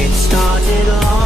It started all